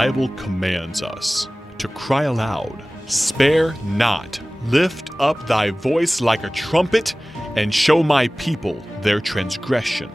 Bible commands us to cry aloud, Spare not, lift up thy voice like a trumpet, and show my people their transgression.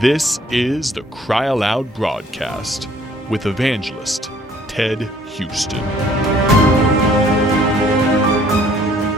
This is the Cry Aloud broadcast with evangelist Ted Houston.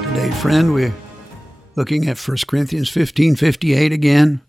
Today, friend, we're looking at 1 Corinthians 15 58 again.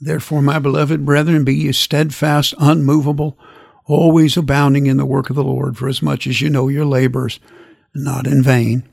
Therefore, my beloved brethren, be ye steadfast, unmovable, always abounding in the work of the Lord, for as much as you know your labors, not in vain.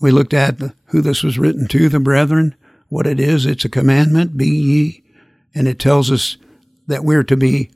We looked at who this was written to, the brethren, what it is. It's a commandment, be ye, and it tells us that we're to be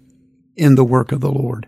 in the work of the Lord.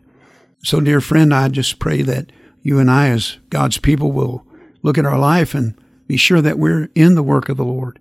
So, dear friend, I just pray that you and I, as God's people, will look at our life and be sure that we're in the work of the Lord.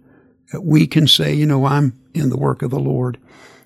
That we can say, you know, I'm in the work of the Lord.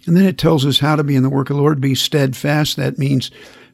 And then it tells us how to be in the work of the Lord, be steadfast. That means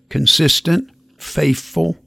consistent, faithful.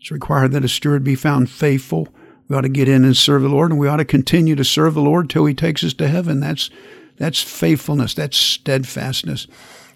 It's required that a steward be found faithful. We ought to get in and serve the Lord, and we ought to continue to serve the Lord till He takes us to heaven. That's that's faithfulness. That's steadfastness.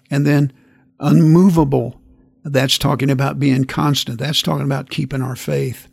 And then unmovable. That's talking about being constant. That's talking about keeping our faith.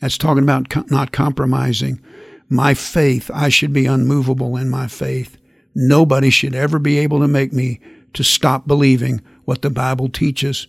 That's talking about not compromising. My faith, I should be unmovable in my faith. Nobody should ever be able to make me to stop believing what the Bible teaches.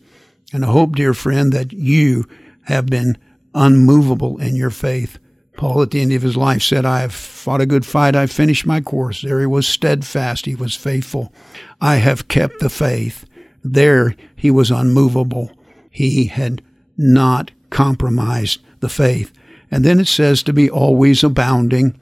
And I hope, dear friend, that you have been unmovable in your faith. Paul, at the end of his life, said, I have fought a good fight. I've finished my course. There he was steadfast. He was faithful. I have kept the faith. There he was unmovable. He had not compromised the faith. And then it says to be always abounding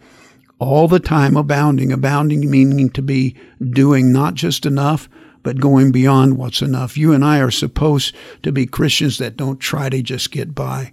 all the time abounding, abounding meaning to be doing not just enough, but going beyond what's enough. You and I are supposed to be Christians that don't try to just get by,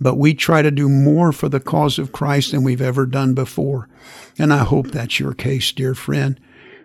but we try to do more for the cause of Christ than we've ever done before. And I hope that's your case, dear friend.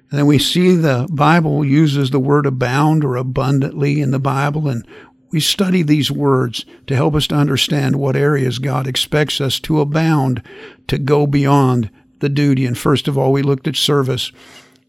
And then we see the Bible uses the word abound or abundantly in the Bible, and we study these words to help us to understand what areas God expects us to abound, to go beyond the duty. And first of all, we looked at service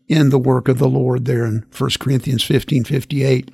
in the work of the Lord there in 1 Corinthians 15 58.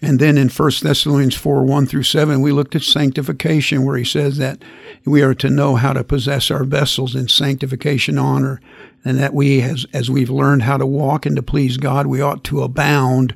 And then in 1 Thessalonians 4 1 through 7, we looked at sanctification, where he says that we are to know how to possess our vessels in sanctification honor, and that we, as, as we've learned how to walk and to please God, we ought to abound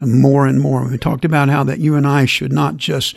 more and more. We talked about how that you and I should not just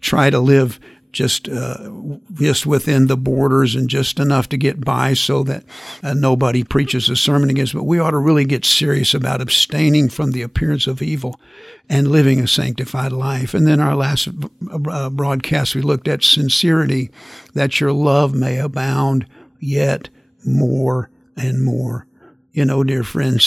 try to live just uh, just within the borders and just enough to get by so that uh, nobody preaches a sermon against. But we ought to really get serious about abstaining from the appearance of evil and living a sanctified life. And then our last uh, broadcast, we looked at sincerity, that your love may abound yet more and more. You know, dear friends,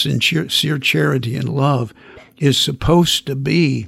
sincere charity and love is supposed to be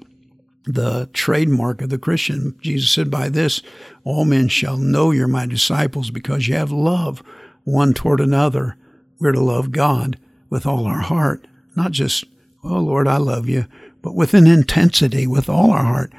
the trademark of the Christian. Jesus said, By this, all men shall know you're my disciples because you have love one toward another. We're to love God with all our heart, not just, oh Lord, I love you, but with an intensity, with all our heart.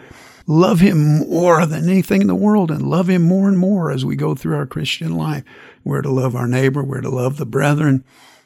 Love Him more than anything in the world and love Him more and more as we go through our Christian life. We're to love our neighbor, we're to love the brethren,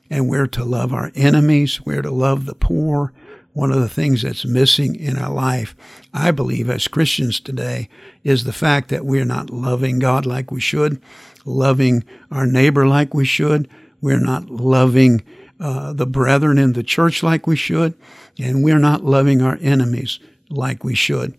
and we're to love our enemies, we're to love the poor, one of the things that's missing in our life, I believe, as Christians today, is the fact that we're not loving God like we should, loving our neighbor like we should. We're not loving uh, the brethren in the church like we should, and we're not loving our enemies like we should.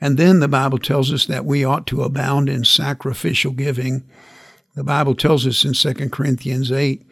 And then the Bible tells us that we ought to abound in sacrificial giving. The Bible tells us in 2 Corinthians 8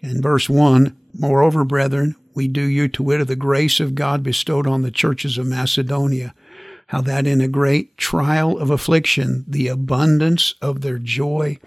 and verse 1 Moreover, brethren, we do you to wit of the grace of God bestowed on the churches of Macedonia, how that in a great trial of affliction, the abundance of their joy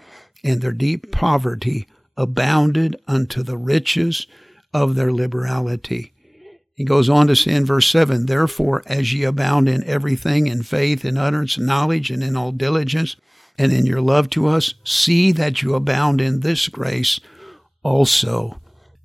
and their deep poverty abounded unto the riches of their liberality. He goes on to say in verse 7 Therefore, as ye abound in everything, in faith, in utterance, knowledge, and in all diligence, and in your love to us, see that you abound in this grace also.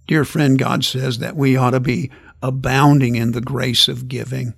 Dear friend, God says that we ought to be abounding in the grace of giving.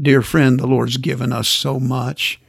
Dear friend, the Lord's given us so much.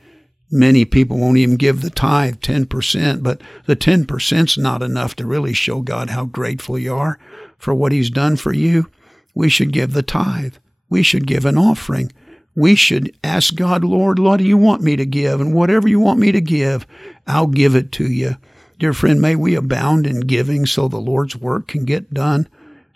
Many people won't even give the tithe, 10%, but the 10% is not enough to really show God how grateful you are for what He's done for you. We should give the tithe. We should give an offering. we should ask God, Lord, what do you want me to give? And whatever you want me to give, I'll give it to you. Dear friend, may we abound in giving so the Lord's work can get done.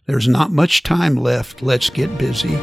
There's not much time left. Let's get busy.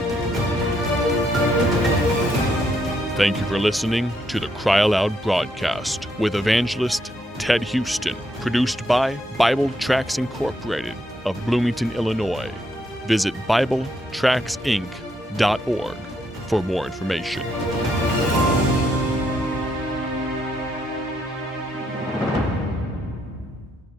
Thank you for listening to the Cry Aloud broadcast with evangelist Ted Houston, produced by Bible Tracts Incorporated of Bloomington, Illinois. Visit BibleTractsInc.org for more information.